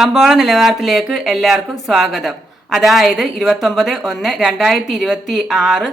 കമ്പോള നിലവാരത്തിലേക്ക് എല്ലാവർക്കും സ്വാഗതം. അതായത് ഇരുപത്തൊമ്പത് ഒന്ന് രണ്ടായിരത്തി ഇരുപത്തി ആറ്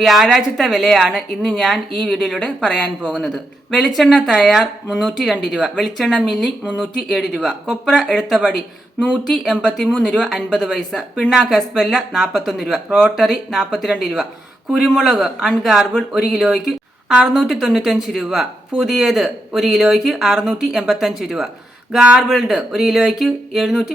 വ്യാഴാഴ്ചത്തെ വിലയാണ് ഇന്ന് ഞാൻ ഈ വീഡിയോയിലൂടെ പറയാൻ പോകുന്നത്. വെളിച്ചെണ്ണ തയ്യാർ മുന്നൂറ്റി രണ്ട് രൂപ വെളിച്ചെണ്ണ മില്ലി മുന്നൂറ്റി ഏഴ് രൂപ കൊപ്ര എടുത്തപടി നൂറ്റി എൺപത്തി മൂന്ന് രൂപ അൻപത് പൈസ പിണ്ണാക്ക് എസ്പെല്ല നാൽപ്പത്തൊന്ന് രൂപ റോട്ടറി നാൽപ്പത്തിരണ്ട് രൂപ കുരുമുളക് അൺഗാർബിൾ ഒരു കിലോയ്ക്ക് അറുന്നൂറ്റി തൊണ്ണൂറ്റഞ്ച് രൂപ പുതിയത് ഒരു കിലോയ്ക്ക് അറുന്നൂറ്റി എൺപത്തഞ്ച് രൂപ ഗാർബിൾഡ് ഒരു കിലോയ്ക്ക് എഴുന്നൂറ്റി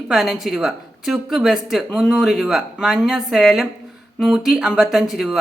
പതിനഞ്ച് രൂപ. ചുക്ക് ബെസ്റ്റ് മുന്നൂറ് രൂപ. മഞ്ഞ സേലം നൂറ്റി അമ്പത്തഞ്ച് രൂപ.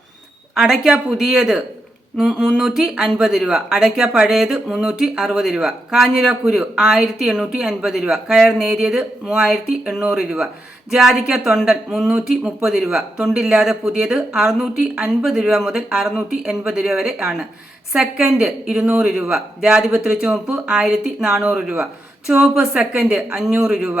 അടയ്ക്ക പുതിയത് മുന്നൂറ്റി അൻപത് രൂപ. അടയ്ക്ക പഴയത് മുന്നൂറ്റി അറുപത് രൂപ. കാഞ്ഞിര കുരു ആയിരത്തി എണ്ണൂറ്റി അൻപത് രൂപ. കയർ നേരിയത് മൂവായിരത്തി എണ്ണൂറ് രൂപ. ജാതിക്ക തൊണ്ടൻ മുന്നൂറ്റി മുപ്പത് രൂപ. തൊണ്ടില്ലാതെ പുതിയത് അറുന്നൂറ്റി അൻപത് രൂപ മുതൽ അറുന്നൂറ്റി എൺപത് രൂപ വരെ ആണ്. സെക്കൻഡ് ഇരുന്നൂറ് രൂപ. ജാതിപത്രി ചുവപ്പ് ആയിരത്തി നാനൂറ് രൂപ. ചുവപ്പ് സെക്കൻഡ് അഞ്ഞൂറ് രൂപ.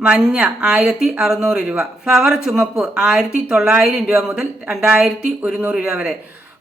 മഞ്ഞ ആയിരത്തി അറുന്നൂറ് രൂപ. ഫ്ലവർ ചുമപ്പ് ആയിരത്തി തൊള്ളായിരം രൂപ മുതൽ രണ്ടായിരത്തി ഒരുന്നൂറ് രൂപ വരെ.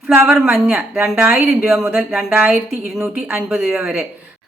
ഫ്ലവർ മഞ്ഞ രണ്ടായിരം രൂപ മുതൽ രണ്ടായിരത്തി ഇരുന്നൂറ്റി അൻപത് രൂപ വരെ.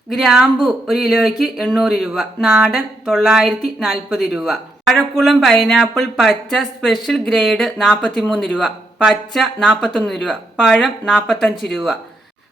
ഗ്രാമ്പു ഒരു കിലോയ്ക്ക് എണ്ണൂറ് രൂപ. നാടൻ തൊള്ളായിരത്തി നാൽപ്പത് രൂപ. പഴക്കുളം പൈനാപ്പിൾ പച്ച സ്പെഷ്യൽ ഗ്രേഡ് നാൽപ്പത്തിമൂന്ന് രൂപ. പച്ച നാൽപ്പത്തൊന്ന് രൂപ. പഴം നാൽപ്പത്തഞ്ച് രൂപ.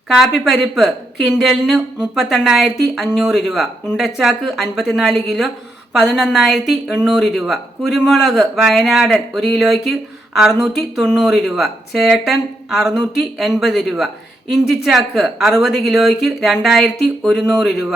കാപ്പിപ്പരിപ്പ് കിൻഡലിന് മുപ്പത്തെണ്ണായിരത്തി അഞ്ഞൂറ് രൂപ. ഉണ്ടച്ചാക്ക് അൻപത്തിനാല് കിലോ പതിനൊന്നായിരത്തി എണ്ണൂറ് രൂപ. കുരുമുളക് വയനാടൻ ഒരു കിലോയ്ക്ക് അറുന്നൂറ്റി തൊണ്ണൂറ് രൂപ. ചേട്ടൻ അറുന്നൂറ്റി എൺപത് രൂപ. ഇഞ്ചിച്ചാക്ക് അറുപത് കിലോയ്ക്ക് രണ്ടായിരത്തി ഒരുന്നൂറ് രൂപ.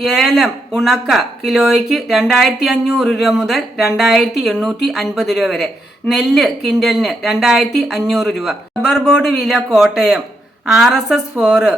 ഏലം ഉണക്ക കിലോയ്ക്ക് രണ്ടായിരത്തി അഞ്ഞൂറ് രൂപ മുതൽ രണ്ടായിരത്തി എണ്ണൂറ്റി അൻപത് രൂപ വരെ. നെല്ല് കിൻഡലിന് രണ്ടായിരത്തി അഞ്ഞൂറ് രൂപ. റബ്ബർ ബോർഡ് വില Kottayam. R S S four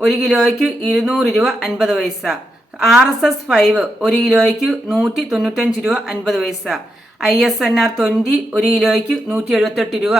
ഒരു കിലോയ്ക്ക് ഇരുന്നൂറ് രൂപ അൻപത് പൈസ. ആർ എസ് എസ് ഫൈവ് ഒരു കിലോയ്ക്ക് നൂറ്റി തൊണ്ണൂറ്റഞ്ച് രൂപ അൻപത് പൈസ. I S N R twenty ഒരു കിലോയ്ക്ക് നൂറ്റി എഴുപത്തെട്ട് രൂപ.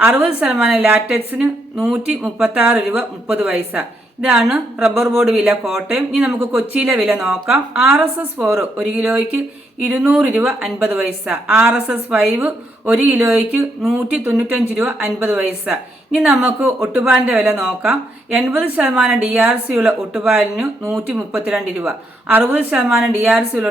അറുപത് ശതമാനം ലാറ്റക്സിന് നൂറ്റി മുപ്പത്തി ആറ് രൂപ മുപ്പത് പൈസ. ഇതാണ് റബ്ബർ ബോർഡ് വില കോട്ടയം. ഇനി നമുക്ക് കൊച്ചിയിലെ വില നോക്കാം. ആർ എസ് എസ് ഫോർ ഒരു കിലോയ്ക്ക് ഇരുന്നൂറ് രൂപ അൻപത് പൈസ. ആർ എസ് എസ് ഫൈവ് ഒരു കിലോയ്ക്ക് നൂറ്റി തൊണ്ണൂറ്റഞ്ച് രൂപ അൻപത് പൈസ. ഇനി നമുക്ക് ഒട്ടുപാലിന്റെ വില നോക്കാം. എൺപത് ശതമാനം ഡി ആർ സി ഉള്ള ഒട്ടുപാലിന് നൂറ്റി മുപ്പത്തിരണ്ട് രൂപ. അറുപത് ശതമാനം ഡി ആർ സി ഉള്ള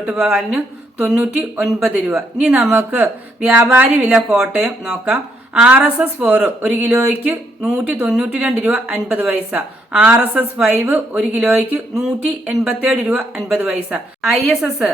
ഒട്ടുപാലിന് തൊണ്ണൂറ്റി ഒൻപത് രൂപ. ഇനി നമുക്ക് വ്യാപാരി വില കോട്ടയം നോക്കാം. ആർ എസ് എസ് ഫോർ ഒരു കിലോയ്ക്ക് നൂറ്റി തൊണ്ണൂറ്റി രണ്ട് രൂപ അൻപത് പൈസ. ആർ എസ് എസ് ഫൈവ് ഒരു കിലോയ്ക്ക് നൂറ്റി എൺപത്തേഴ് രൂപ അൻപത് പൈസ. ഐ എസ് എസ്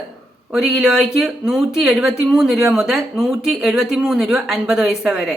ഒരു കിലോയ്ക്ക് നൂറ്റി എഴുപത്തി മൂന്ന് രൂപ മുതൽ നൂറ്റി എഴുപത്തി മൂന്ന് രൂപ അൻപത് പൈസ വരെ.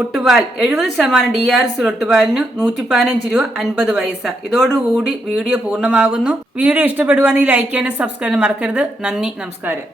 ഒട്ടുപാൽ എഴുപത് ശതമാനം ഡി ആർ എസ് ഒട്ടുപാലിന് നൂറ്റി പതിനഞ്ച് രൂപ അൻപത് പൈസ. ഇതോടുകൂടി വീഡിയോ പൂർണമാകുന്നു. വീഡിയോ ഇഷ്ടപ്പെടുവാണെങ്കിൽ ലൈക്ക് ചെയ്യാനും സബ്സ്ക്രൈബ് മറക്കരുത്. നന്ദി നമസ്കാരം.